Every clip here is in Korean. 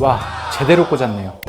와, 제대로 꽂았네요.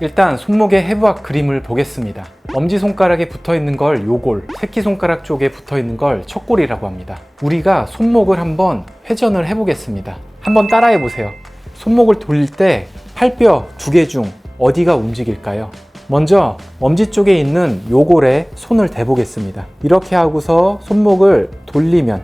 일단 손목의 해부학 그림을 보겠습니다. 엄지손가락에 붙어 있는 걸 요골, 새끼손가락 쪽에 붙어 있는 걸 척골이라고 합니다. 우리가 손목을 한번 회전을 해보겠습니다. 한번 따라해 보세요. 손목을 돌릴 때 팔뼈 두 개 중 어디가 움직일까요? 먼저 엄지 쪽에 있는 요골에 손을 대보겠습니다. 이렇게 하고서 손목을 돌리면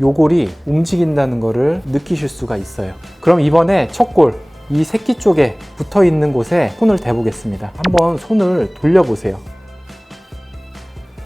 요골이 움직인다는 것을 느끼실 수가 있어요. 그럼 이번에 척골, 이 새끼 쪽에 붙어 있는 곳에 손을 대보겠습니다. 한번 손을 돌려보세요.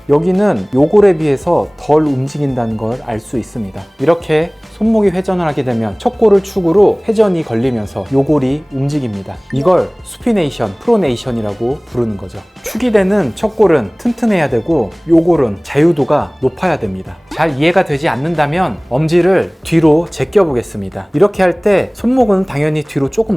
여기는 요골에 비해서 덜 움직인다는 걸 알 수 있습니다. 이렇게 손목이 회전을 하게 되면 척골을 축으로 회전이 걸리면서 요골이 움직입니다. 이걸 수피네이션, 프로네이션이라고 부르는 거죠. 축이 되는 척골은 튼튼해야 되고 요골은 자유도가 높아야 됩니다. 잘 이해가 되지 않는다면 엄지를 뒤로 제껴 보겠습니다. 이렇게 할 때 손목은 당연히 뒤로 조금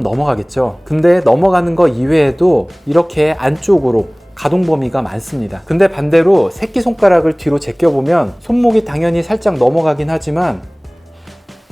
넘어가겠죠. 근데 넘어가는 거 이외에도 이렇게 안쪽으로 가동 범위가 많습니다. 근데 반대로 새끼손가락을 뒤로 제껴보면 손목이 당연히 살짝 넘어가긴 하지만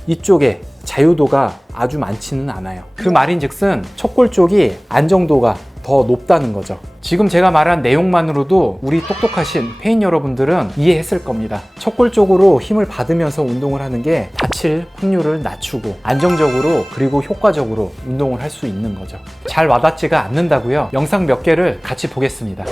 이쪽에 자유도가 아주 많지는 않아요. 그 말인 즉슨 척골 쪽이 안정도가 더 높다는 거죠. 지금 제가 말한 내용만으로도 우리 똑똑하신 페인 여러분들은 이해했을 겁니다. 척골 쪽으로 힘을 받으면서 운동을 하는 게 다칠 확률을 낮추고 안정적으로 그리고 효과적으로 운동을 할 수 있는 거죠. 잘 와닿지가 않는다고요? 영상 몇 개를 같이 보겠습니다.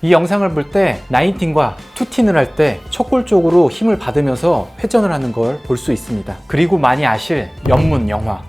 이 영상을 볼 때 나인틴과 투틴을 할 때 척골 쪽으로 힘을 받으면서 회전을 하는 걸 볼 수 있습니다. 그리고 많이 아실 연문 영화.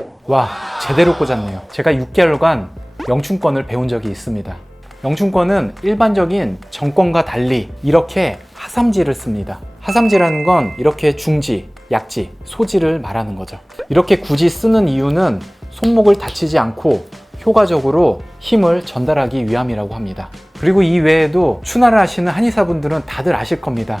와, 제대로 꽂았네요. 제가 6개월간 영춘권을 배운 적이 있습니다. 영춘권은 일반적인 정권과 달리 이렇게 하삼지를 씁니다. 하삼지라는 건 이렇게 중지, 약지, 소지를 말하는 거죠. 이렇게 굳이 쓰는 이유는 손목을 다치지 않고 효과적으로 힘을 전달하기 위함이라고 합니다. 그리고 이 외에도 추나를 하시는 한의사분들은 다들 아실 겁니다.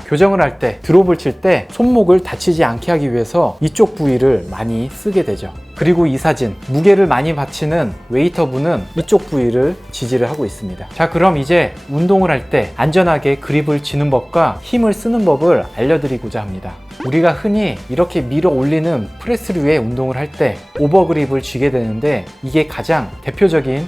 교정을 할 때, 드롭을 칠 때 손목을 다치지 않게 하기 위해서 이쪽 부위를 많이 쓰게 되죠. 그리고 이 사진, 무게를 많이 받치는 웨이터분은 이쪽 부위를 지지를 하고 있습니다. 자, 그럼 이제 운동을 할 때 안전하게 그립을 쥐는 법과 힘을 쓰는 법을 알려드리고자 합니다. 우리가 흔히 이렇게 밀어 올리는 프레스류의 운동을 할 때 오버그립을 쥐게 되는데 이게 가장 대표적인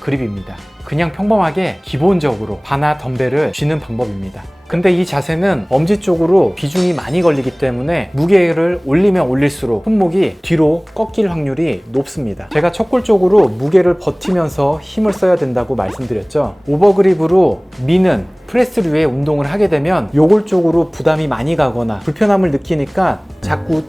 그립입니다. 그냥 평범하게 기본적으로 바나 덤벨을 쥐는 방법입니다. 근데 이 자세는 엄지 쪽으로 비중이 많이 걸리기 때문에 무게를 올리면 올릴수록 손목이 뒤로 꺾일 확률이 높습니다. 제가 척골 쪽으로 무게를 버티면서 힘을 써야 된다고 말씀드렸죠. 오버그립으로 미는 프레스류의 운동을 하게 되면 요골 쪽으로 부담이 많이 가거나 불편함을 느끼니까 자꾸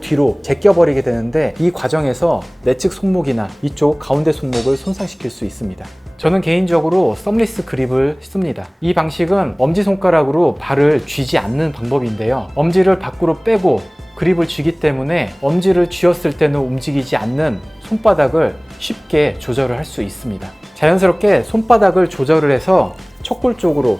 뒤로 제껴버리게 되는데 이 과정에서 내측 손목이나 이쪽 가운데 손목을 손상시킬 수 있습니다. 저는 개인적으로 썸리스 그립을 씁니다. 이 방식은 엄지손가락으로 발을 쥐지 않는 방법인데요. 엄지를 밖으로 빼고 그립을 쥐기 때문에 엄지를 쥐었을 때는 움직이지 않는 손바닥을 쉽게 조절을 할 수 있습니다. 자연스럽게 손바닥을 조절을 해서 척골 쪽으로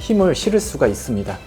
힘을 실을 수가 있습니다.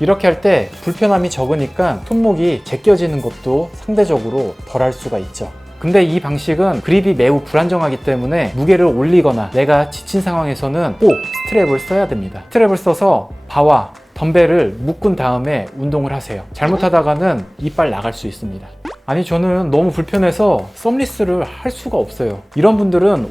이렇게 할 때 불편함이 적으니까 손목이 제껴지는 것도 상대적으로 덜 할 수가 있죠. 근데 이 방식은 그립이 매우 불안정하기 때문에 무게를 올리거나 내가 지친 상황에서는 꼭 스트랩을 써야 됩니다. 스트랩을 써서 바와 덤벨을 묶은 다음에 운동을 하세요. 잘못하다가는 이빨 나갈 수 있습니다. 아니 저는 너무 불편해서 썸리스를 할 수가 없어요. 이런 분들은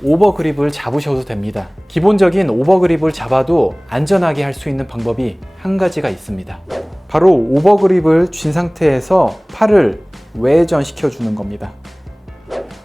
오버그립을 잡으셔도 됩니다. 기본적인 오버그립을 잡아도 안전하게 할 수 있는 방법이 한 가지가 있습니다. 바로 오버그립을 쥔 상태에서 팔을 외전 시켜주는 겁니다.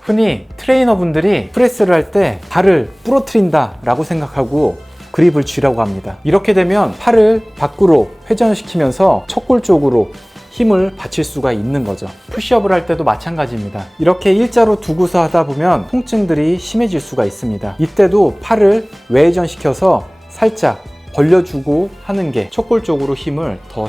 흔히 트레이너분들이 프레스를 할 때 발을 부러뜨린다 라고 생각하고 그립을 쥐라고 합니다. 이렇게 되면 팔을 밖으로 회전시키면서 척골 쪽으로 힘을 받칠 수가 있는 거죠. 푸시업을 할 때도 마찬가지입니다. 이렇게 일자로 두고서 하다 보면 통증들이 심해질 수가 있습니다. 이때도 팔을 외전시켜서 살짝 벌려주고 하는 게 척골 쪽으로 힘을 더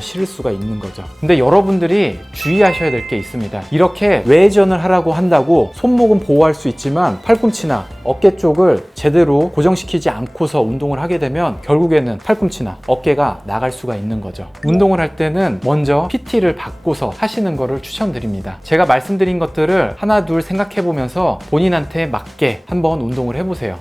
실을 수가 있는 거죠. 근데 여러분들이 주의하셔야 될 게 있습니다. 이렇게 외전을 하라고 한다고 손목은 보호할 수 있지만 팔꿈치나 어깨 쪽을 제대로 고정시키지 않고서 운동을 하게 되면 결국에는 팔꿈치나 어깨가 나갈 수가 있는 거죠. 운동을 할 때는 먼저 PT를 받고서 하시는 거를 추천드립니다. 제가 말씀드린 것들을 하나 둘 생각해 보면서 본인한테 맞게 한번 운동을 해보세요.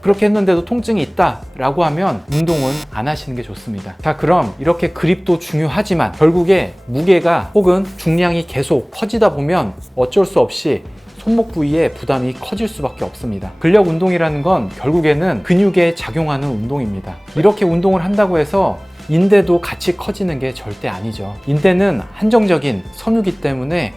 그렇게 했는데도 통증이 있다 라고 하면 운동은 안 하시는 게 좋습니다. 자, 그럼 이렇게 그립도 중요하지만 결국에 무게가 혹은 중량이 계속 커지다 보면 어쩔 수 없이 손목 부위에 부담이 커질 수밖에 없습니다. 근력 운동이라는 건 결국에는 근육에 작용하는 운동입니다. 이렇게 운동을 한다고 해서 인대도 같이 커지는 게 절대 아니죠. 인대는 한정적인 섬유기 때문에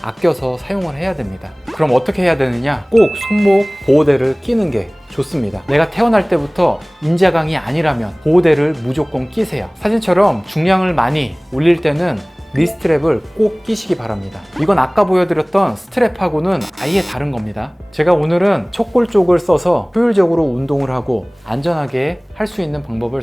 아껴서 사용을 해야 됩니다. 그럼 어떻게 해야 되느냐? 꼭 손목 보호대를 끼는 게 좋습니다. 내가 태어날 때부터 인자강이 아니라면 보호대를 무조건 끼세요. 사진처럼 중량을 많이 올릴 때는 리스트랩을 꼭 끼시기 바랍니다. 이건 아까 보여드렸던 스트랩하고는 아예 다른 겁니다. 제가 오늘은 척골 쪽을 써서 효율적으로 운동을 하고 안전하게 할 수 있는 방법을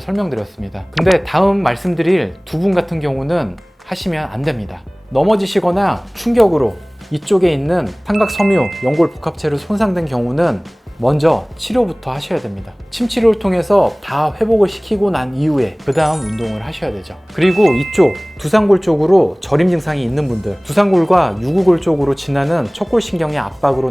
설명드렸습니다. 근데 다음 말씀드릴 두 분 같은 경우는 하시면 안 됩니다. 넘어지시거나 충격으로 이쪽에 있는 삼각 섬유 연골 복합체로 손상된 경우는 먼저 치료부터 하셔야 됩니다. 침 치료를 통해서 다 회복을 시키고 난 이후에 그 다음 운동을 하셔야 되죠. 그리고 이쪽 두상골 쪽으로 저림 증상이 있는 분들, 두상골과 유구골 쪽으로 지나는 척골신경의 압박으로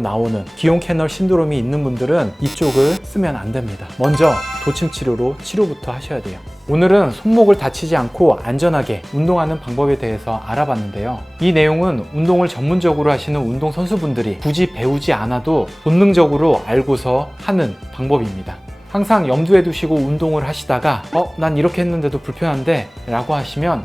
나오는 기온 캐널 신드롬이 있는 분들은 이쪽을 쓰면 안 됩니다. 먼저 도침 치료로 치료부터 하셔야 돼요. 오늘은 손목을 다치지 않고 안전하게 운동하는 방법에 대해서 알아봤는데요. 이 내용은 운동을 전문적으로 하시는 운동 선수분들이 굳이 배우지 않아도 본능적으로 알고서 하는 방법입니다. 항상 염두에 두시고 운동을 하시다가 어, 난 이렇게 했는데도 불편한데 라고 하시면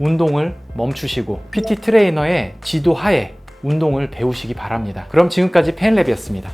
운동을 멈추시고 PT 트레이너의 지도 하에 운동을 배우시기 바랍니다. 그럼 지금까지 펜랩이었습니다.